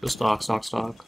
Just stock, stock, stock.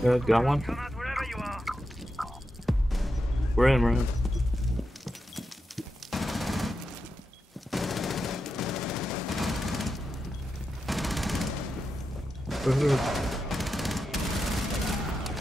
Good, got one. We're in, we're in.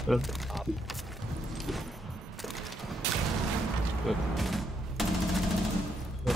Good. Good. Good.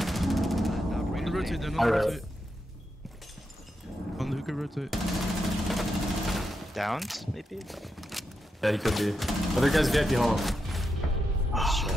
On the rotate, then on the rotate. On the hookah rotate. Downs, maybe? Yeah, he could be. Other guys get the hall. Shit.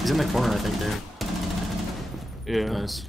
He's in the corner, I think, dude. Yeah. Nice.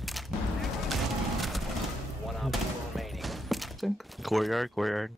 One op remaining. I think. Courtyard, courtyard.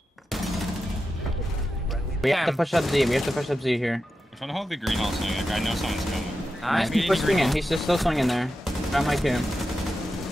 We have to push up Z. We have to push up Z here. I'm trying to hold the green also. Like, I know someone's coming. Nice. Maybe Keep pushing green in. He's just still swinging there. Got my kill.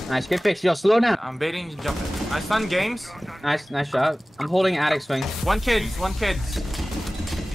Nice. Good fix. Yo, slow down. I'm baiting and jumping. I stun games. Nice. Nice shot. I'm holding attic swing. One kids, one kids.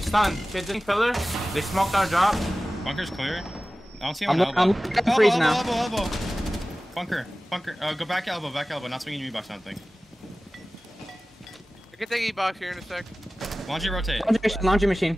Stun. Kids in pillar. They smoked our drop. Bunker's clear. I don't see I'm, him elbow. I'm looking at the elbow, freeze elbow, now. elbow, elbow. Bunker, bunker. Uh, go back elbow, back elbow. Not swinging you box, I don't think. I can take E-box here in a sec. Laundry rotate. Laundry machine. Laundry machine.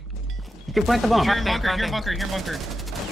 You can plant the bomb. Here in bunker, here in bunker, here in bunker.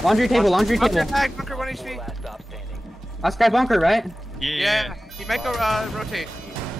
Laundry table. Laundry Bunker table. tag, bunker 1 HP. last stop standing. Last guy bunker, right? Yeah, yeah, Yeah, yeah. he might go uh, rotate.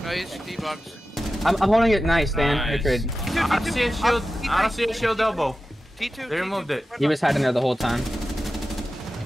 No, he's D-box. I'm, I'm holding it nice, Dan. Nice. Hatred. I don't see a shield. I don't see a shield elbow. T2. They removed it. He was hiding there the whole time.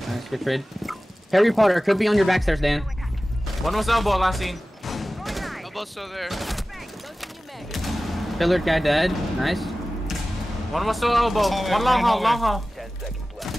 Nice. Good trade. Harry Potter could be on your backstairs, Dan. One was elbow last scene. Elbow's still there. Pillared guy dead. Nice. One was still elbow. Hallway, One long one haul, hallway. long haul. Ten seconds left.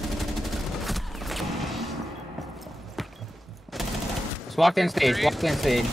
Just walk in stage. Walk in stage.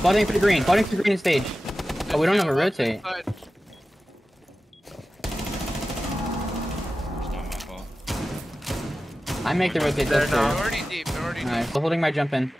Flooding for the green. Flooding for the green in stage. Oh, we don't have a rotate. Inside. It's not my fault. I make the rotate. They're That's down. They're already deep. They're already Alright, deep. so holding my jump in.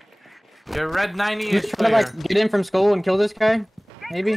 Your red 90 You is trying to like get in from skull and kill this guy? Maybe?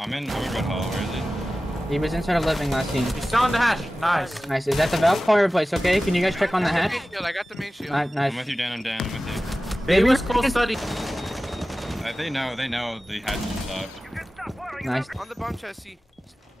I'm in, I'm in red hall. Where is it? He was inside of living last scene. He's still on the hash. Nice. Nice. Is that the valve fireplace? Okay, can you guys check on the I got hatch? the main shield. I got the main shield. Nice. nice. I'm with you, Dan. I'm Dan. I'm with you. They was close study. Uh, they know, they know the hatch sucks. Nice. On the bomb chassis.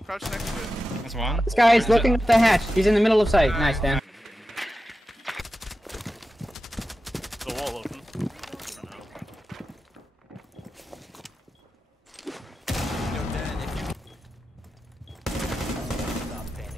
Crouch next to it. That's one. This guy is looking at the hatch. He's in the middle of sight. Nice, Dan. The wall open.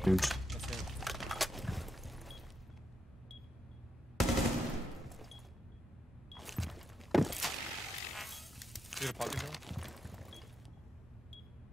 Huge.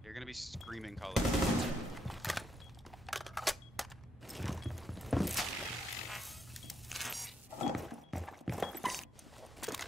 You're gonna be screaming color.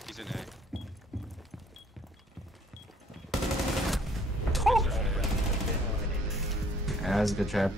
He's in A. Yeah, that's a good trap.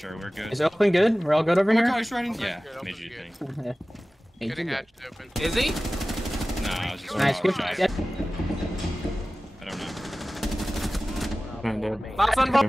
Sure we're good? Is it open good? We're all good over Oh here? god, he's running. Yeah, good, made you good. think. Getting good. open. Is he? No, I was just Nice. a Good. shot. Yeah. I don't know. One op Man, four dude. remaining. Last one. bro.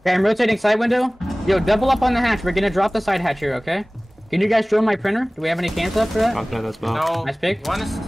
Okay, I'm rotating side window. Yo, double up on the hatch. We're gonna drop the side hatch here, okay? Can you guys drone my printer? Do we have any cans left for that? Okay, that's about. No. Nice pick. One is.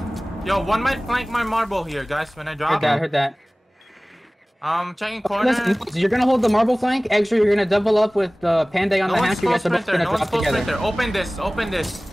Yo, one might flank my marble here, guys. When I Heard drop. that, heard that. Um, checking corner. Listen, you're gonna hold the marble flank. Extra, you're gonna double up with uh, Panday on No the one's hatch. You full guys are both gonna No drop together. sprinter. Open this. Open this.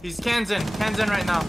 He's cans in. Cans in right now.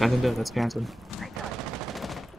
Nothing dead, that's canceled.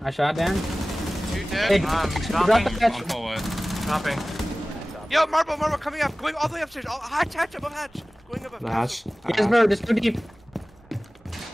I shot Dan. Two Hey, dead. Um, drop the hatch. On full what? Dropping. Yo, marble, marble, coming up. Going all the way upstairs. All, hatch, hatch, above hatch. Going above. The hash. Yes, Vert, just go deep.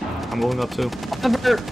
I'm moving up too. On the vert.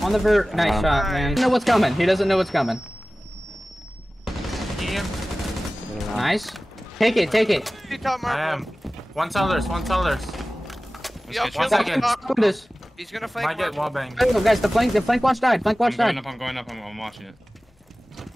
On the vert. Nice Um, shot, man. He doesn't know what's coming. He doesn't know what's coming. Nice. Take it, take it. I am. One sellers, One sellers. Let's Yo, get chill you. One second. Do this. He's gonna flank Might get marble. wallbang. Oh, guys, the flank, the flank watch died. Flank watch I'm watch going died. up, I'm going up, I'm, I'm watching it.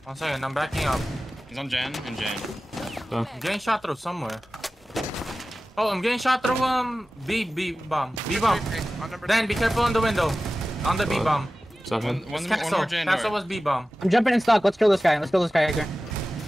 One second. I'm backing up. He's on Jan and Jan. I'm getting shot through somewhere. Oh, I'm getting shot through um B B bomb. B bomb. On number Dan, be careful on the window. On the B What? bomb. Is that One, him? one, It's one Castle. more Jan Castle was B bomb. I'm jumping in stock. Let's kill this guy. Let's kill this guy, Hector.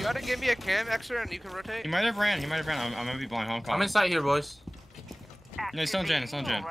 You gotta give me a cam extra and you can rotate. He might have ran. He might have ran. I'm, I'm gonna be blind. Hong Kong. I'm inside here, boys. No, it's on Jan. It's on Jan.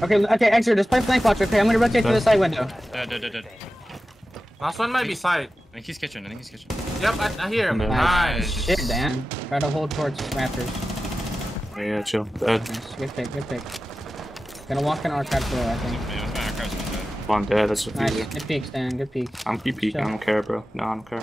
Okay, okay, Extra, just play flank watch, okay? I'm gonna rotate to the side window. Dead, dead, dead, dead. Last one might be side. I think he's kitchen. I think he's kitchen. Yep, I, I hear him. Nice. Nice. Shit, Dan. Try to hold towards Raptors. Yeah, yeah, chill. Dead. Nice. Good pick, good pick. Gonna walk in our archive door, I think. Yeah, it was my archives one dead. Come on, dead. That's just Nice. easier. Good peeks, Dan. Good peek. I'm keep peeking. I don't care, bro. No, I don't care.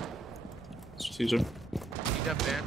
It's just easier. Heat up, Dan.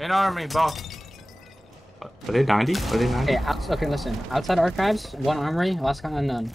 In army, ball. Are they 90? Are they 90? Okay, outs okay, listen. Outside archives, one armory, last con unknown.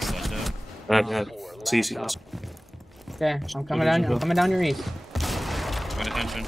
Sledge dead. Dead, dead. It's easy. Okay, I'm coming down. I'm coming down your east. One attention.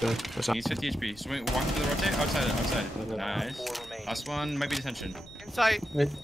Good. That's not He's 50 HP. Swing, walk to the rotate. Outside, outside. Nice. Last one might be detention. Insight. With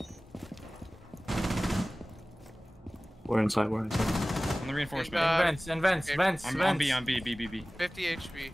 We're inside. We're inside. On the reinforcement. Uh, vents, and vents, okay. vents, I'm vents. on B, on B, B, B, B. 50 HP.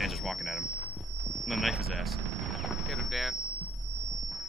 And just walking at him. No knife his ass. Hit him, Dan.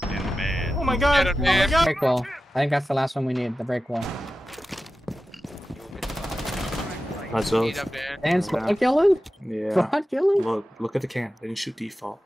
Damn man. Oh my god. Him, Oh my god. break wall. I think that's the last one we need, the break wall. You have been spotted. That's up. Heat up, Dan. Dan, spot killing? Yeah. Spot killing? Look, look at the can. They didn't shoot default.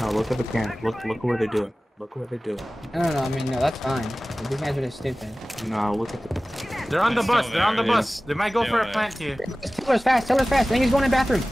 No, look at the can. Look, look what they're doing. Look what they're doing. No, no, no, I mean, no, that's fine. These guys are just stupid. No, look at the. They're on the bus. still They're on the there, it bus. They might go Still for a plant here. Tell us fast, tell us fast. I think he's going in bathroom.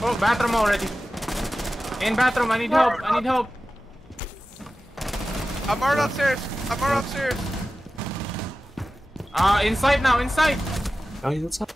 Oh, bathroom already. In bathroom. I need help. I need help. I'm already upstairs. I'm already upstairs. Uh, inside now. Inside. Oh, he's outside.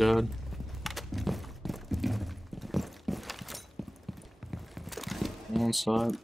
Dead. One side.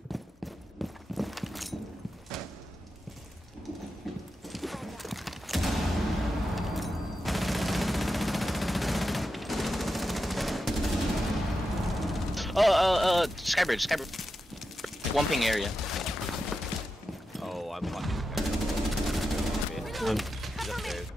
Oh, uh, uh, Skybridge, Skybridge. One ping area. Oh, I'm fucking Good. He's upstairs.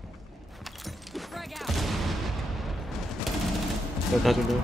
What does it do?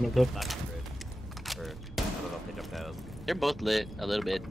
No good. Last bridge. Or, I don't know if they jumped out. They're both lit a little bit.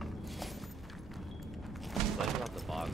Landing off the box.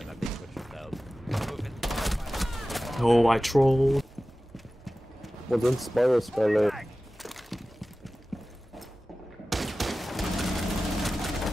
And I think switched jumped out. Oh, I trolled. Well, then Spiral Spell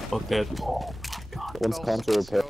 Fuck that. Oh my god. One's console repair.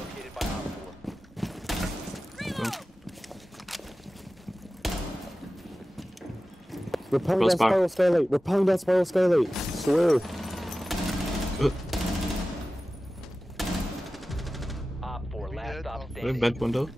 Located by Op 4. Rappelling Close that back. Spiral Skylight. Rappelling that Spiral Skylight. Swear. Op 4, last stop Good standing. Vent window.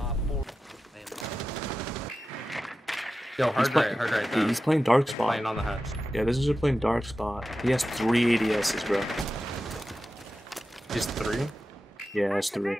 Op 4. Yo, hard right, hard right. Dude, he's playing dark spot. Playing on the hatch. Yeah, this is just playing dark spot. He has three ADSs, bro. Just three. Yeah, that's three.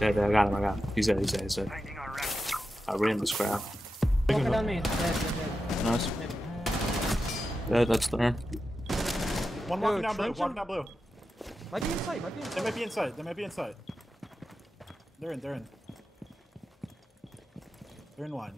Yeah, yeah, I got him, I got him. He's dead, he's dead, he's dead. I ran this crap. Walking down me. Dead, dead, dead. Nice. Yeah, that's the arm. One walking down blue, walking down blue. Might be inside, might be They might be inside, they might be inside. They're in, they're in. They're in line.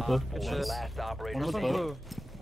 Op 4, last operator One was standing. blue.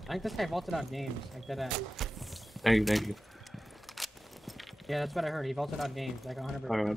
I think this guy vaulted out games. Like that. Uh, Thank you, thank you. Yeah, that's what I heard. He vaulted out games. Like 100. Alright.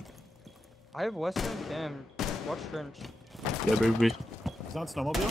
I have Western Cam. Watch trench. Yeah, baby. He's on snowmobile.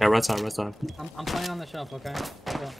Yeah, right side, right side. I'm, I'm playing on the shelf. Okay. Chill.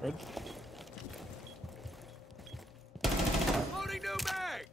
Good. Loading new mag.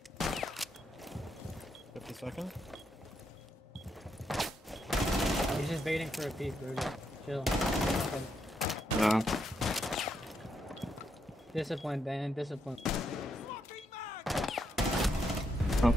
50 seconds. He's just baiting for a peek, bro. Chill. Yeah. Discipline, Dan. Discipline. Trump.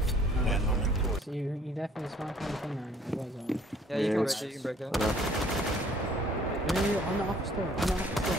So you, you definitely smacked on the finger and it was. Uh, yeah, you Yeah, can break it's- it, you can break it. No, no, no, on the office door, on the office door.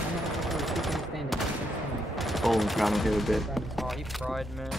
On the office door, keep him standing, keep him standing. Oh, Holy crap, I'm here a bit. Oh, he fried, man.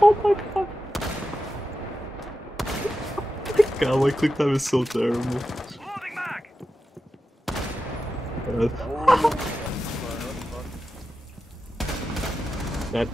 Oh my god. God, my click time is so terrible. God. That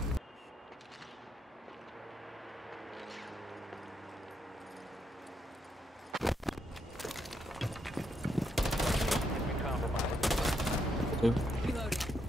oh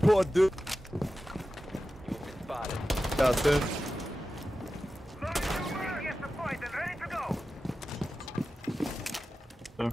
What, dude? That's it. There.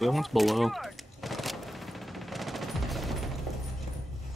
The other one's below.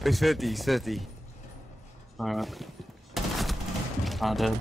He's 50, he's 50. Alright. Not dead.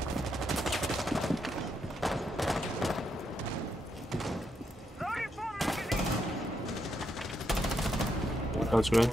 That's good.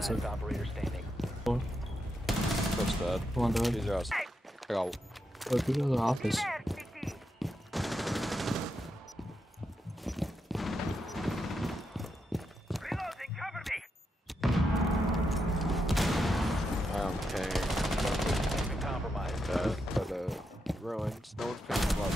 That's it. operator standing. Four. That's bad. Come on, dog. He's ass. I got Oh, go to the office. I'm paying. That, but, ruins. No one's picking him up.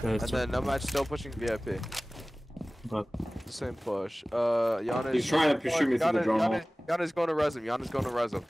Good. And then Nomad still pushing VIP. But The same push. Uh, Iana. He's trying to pursue me through the Iana, drone Iana, Iana's going to res him. Iana's going to res him.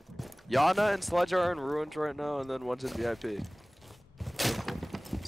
Iana and Sledge are in ruins right now, and then one's in VIP.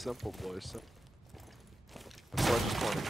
Simple. Simple, boys. Simple. And Sledge is corner.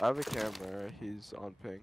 I have a camera. He's on ping.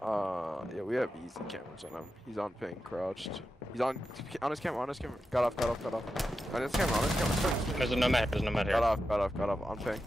Uh, yeah, we have easy cameras on him. He's on ping, crouched. He's on on his camera, on his camera. Got off, got off, got off. On his camera, on his camera. Swing, swing. There's a nomad. There's a nomad here. Got off, got off, got off. On ping.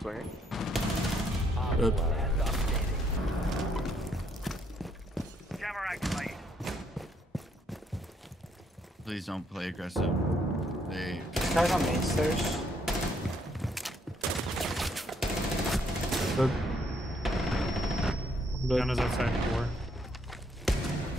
Swinging. good. Please don't play aggressive. They. Guys on main stairs. Good. Good. Gun is outside four.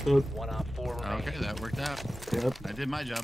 Good. One op four remaining. Okay, that worked out. Yep. I did my job.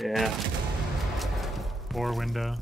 Yeah. Four window.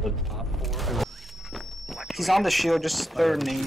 Good. He's on the shield, just third name.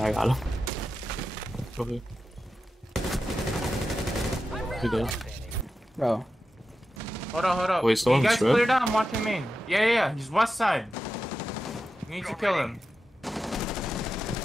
I got him. Okay. He dead. Bro. Hold up, hold up. Wait, still you guys strip? clear down, I'm watching main. Yeah, yeah, yeah, he's west side. You need to kill him.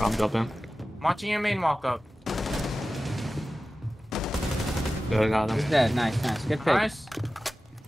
I'm jumping. I'm watching your main walk up. Good, I got him. He's dead. Nice, nice. Good pick. Nice.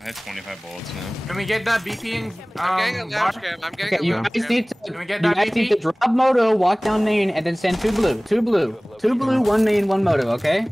I had 25 bullets now. Can we get that BP in? I'm getting a Um, lounge bar? cam. I'm getting Okay, a you lounge guys cam. need to Can we get you that guys need to drop moto, walk down main, and then send two blue. Two blue. Two blue, one main, one moto, okay?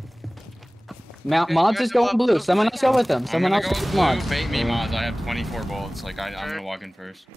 Mount Okay, Mods is going go blue. Someone else go with them. Someone else go go with with Mods. blue. Bait me mods. I have 24 bullets. Like I, I'm gonna walk in first.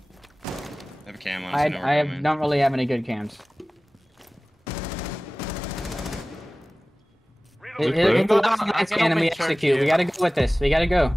I have a cam on. I, so never I have, mind. don't really have any good cams. Hit, Good hit, pick. hit the Go last down, I line can scan and we execute. We gotta go with this. We gotta go.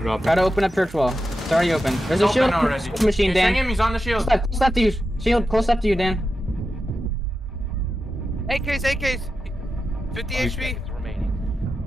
Drop Try it. to open up church wall. It's already open. There's a shield already. machine, Hey, swing Dan. him, he's on the shield. Close up, close left to you. Shield, close left to you, Dan. AKs, AKs. 50 HP.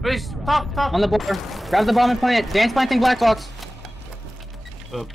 Please, top, top. On the border. Grab the bomb and plant it. Dan's planting black box. Up.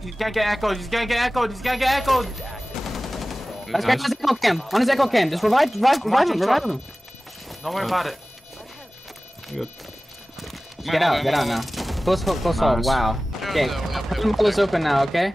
He's gonna get echoed, he's gonna get echoed, he's gonna get echoed. Let's get on his echo cam. On his echo cam. Just revive, revive, revive him, revive him. Don't worry about it. Good. Just get out, get out now. Close, close, close hold. Nice. Wow. Okay, wall is open now, okay?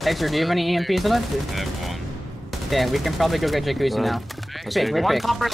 Hector, do you have any EMPs left? I have one. Okay, we can probably go get Jacuzzi now. That's Pick, good. great One pick. copper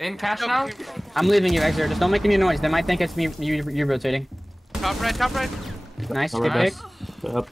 in cash now. I'm leaving you, Hector. Just don't make any noise. They might think it's me, you, you rotating. Top right, top right. Nice, good Alright. pick. Yep.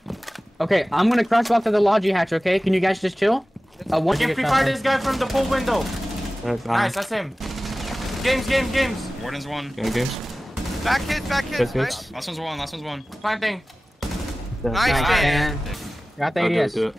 Okay, I'm gonna crosswalk to the lodgy hatch. Okay, can you guys just chill? Uh, We one can gets pre-fire this guy from the pool window. Uh, Nice, that's him. Games, games, games. Warden's one. Game games. Back kids, back kids, Good nice. Last one's one. Last one's one. Planting. Nice, Nice, Dan. man. Got the Oh, do it, ADS. Oh,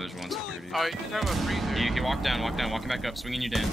there's one security. Oh, you just have a freezer. You can walk down, walk down, walking back up, swinging you down.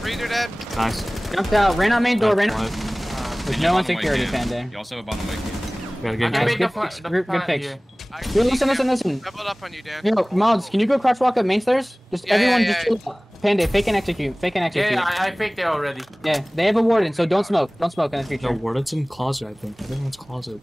Freezer dead. Nice. Jumped out, ran out main door, ran out. Uh, there's no you one security cam. fan day. You also have a bottom white cam. Gotta I get can Nice, make good. the, good pla- picks, the good- good plant picks. here. I Yo, listen, listen, listen. Doubled up on you, Dan. Yo, mods, can you go crouch walk up main stairs? Just Yeah, everyone yeah, just yeah. chill out. Panda, fake and execute, fake and execute. Yeah, I, I faked it already. Yeah, they have a warden, so don't smoke. Don't smoke in the No, future. Warden's in closet, I think. I think it's closet.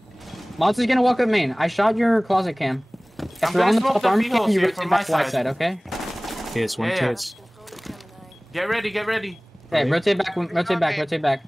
Mods is gonna walk up main. I shot your closet cam. If I'm you're gonna on the smoke top the arm cam, you see rotate from back my side. side, okay? Kids, one Yeah, yeah. Get ready, get ready. Okay, rotate back, rotate back, rotate back.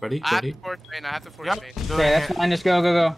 Ready? I have Ready? to force main. I have to force Yep. main. doing Okay, that's it. fine. Just go, go, go.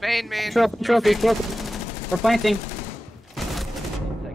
Main, main. Trophy, trophy, trophy. We're planting.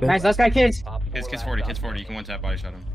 Nice, last guy, kids. Op four Kids, kids 40, op kids 40. You can one tap body shot him.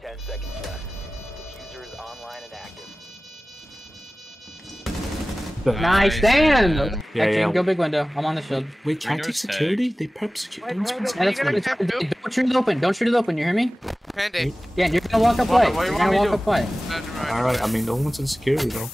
Ten seconds left. Defuser is online and active. Good. Nice, Dan. Yeah, Actually, yeah. go big window. I'm on the shield. Wait, try and take Windows tag. security? They prep security. Yeah, that's gonna fine. camp too? Don't shoot it open. Don't shoot it open. You hear me? Panda. Yeah, you're gonna walk up What- white. what You're gonna walk to up white. Alright, I mean, no one's in security though.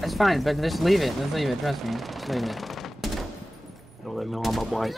That's fine, but just leave it. Just leave it. Trust me. Just leave it. No, they know I'm up white.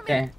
Okay.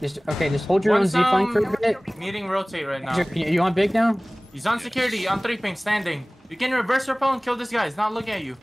Just okay. Just hold your Once, own Z flank for a um, bit. Meeting rotate right now. You, you want big now? He's on security, on three ping, standing. You can reverse rappel and kill this guy. He's not looking at you.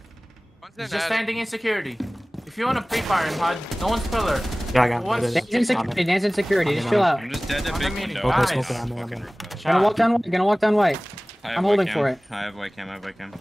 One's He's just attic. standing in security. If you want to pre-fire him, Hud, no one's pillar. Yeah, I got What? it. Dance in security. Dance in security. Just chill out. I'm just dead to On the big meeting. window. Okay, Nice. smoke it. I'm in, I'm in. Gonna walk down white. Gonna walk down white. I have I'm white holding cam. for it. I have white cam, I have white cam.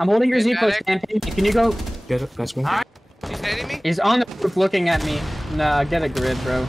I'm holding your Z-post, it. And can you go? Get it. That's one. Alright. He's hitting me. He's on the roof looking at me. Nah, get a grid, bro.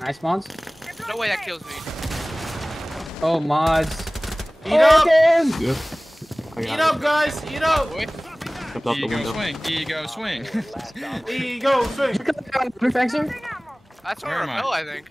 Nice mods. No way that kills me. Oh mods. Eat up! Again! Good. Eat got up, guys! Eat up! Boy. it. Stepped out the Ego window. swing, ego swing. Ego, swing! Roof exit. That's on Where am I? rappel, I think.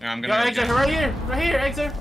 Yeah, I'm gonna exit, right here! Right here, exit!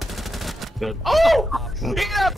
Good. Oh! Eat up!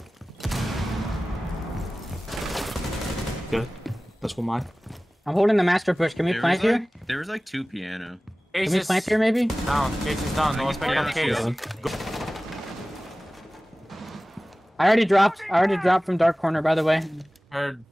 Good. That's one mine. I'm holding the master push. Can we There plant was, here? like, there was like two piano. Can Case we plant here maybe? down. Case is down. No one's picking up case. Done. I already dropped. I already dropped from dark corner. By the way, Heard.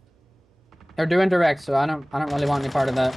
they're doing direct, so I don't. I don't really want any part of that.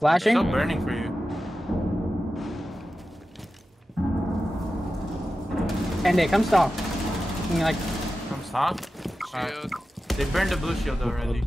Flashing. Still burning for you. And they come stop. You like, Come stop. Alright. Shield. They burned the blue shield already.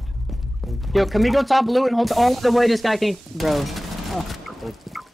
yo, can we go top blue and hold all the way this guy can, bro? Oh.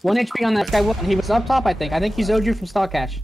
One HP on that guy. He was up top, I think. I think he's zoed you from stock catch.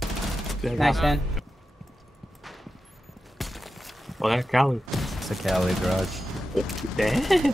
Yeah, Nice, got it. man. Oh, that's Cali. It's a Cali garage. Damn.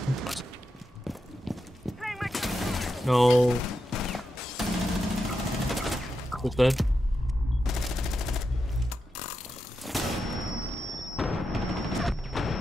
No. Who's dead?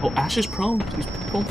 Oh, Ash is prone. He's prone.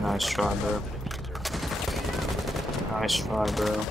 Nice try, bro. Nice try, bro.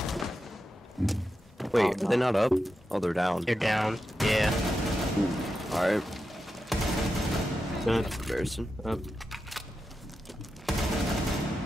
Wait, oh, are they not up? Oh, they're down. They're down. Yeah. Alright, Dead. embarrassing. Up.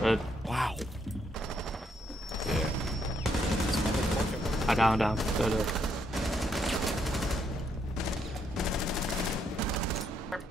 Dead. Wow. Ah, down, down. Dead, dead.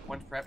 One prep.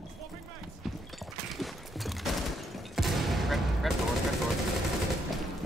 Prep, prep door, prep door.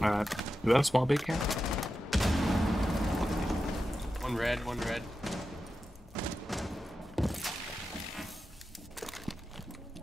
Alright. Do we have a small big cap? One red, one red.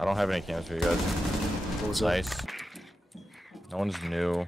I don't have any cams for you guys. What was Nice. No one's new.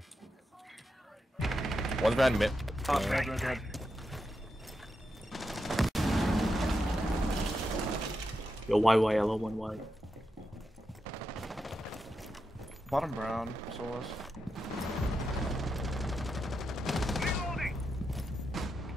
One's behind mid. Oh, red, red, red. Yo, Y, Y, yellow, one Y. Bottom brown, Solus.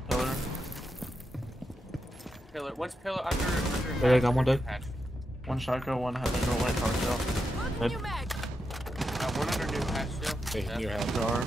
Pillar. Pillar. What's pillar under? under Yeah, I got one dead. hatch? One shotgun, one has a girl light power shell. Dead. Uh, one under new hatch still. Hey, Yeah. new house. Jar.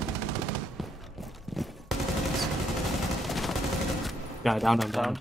Yeah, down, down, down.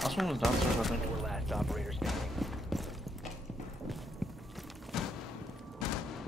Last one was downstairs, I think. Four last operator standing.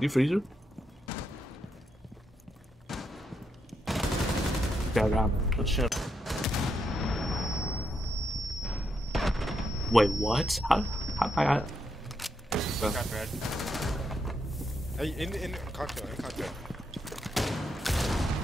You freezer? Yeah, grab it. Good shit. Wait, what? How? How? I, I, Got red. Hey, in in cocktail, in cocktail.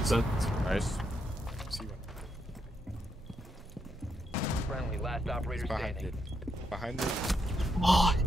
is that? Nice. See one. Friendly, last operator Behind standing. it. Behind it. Oh,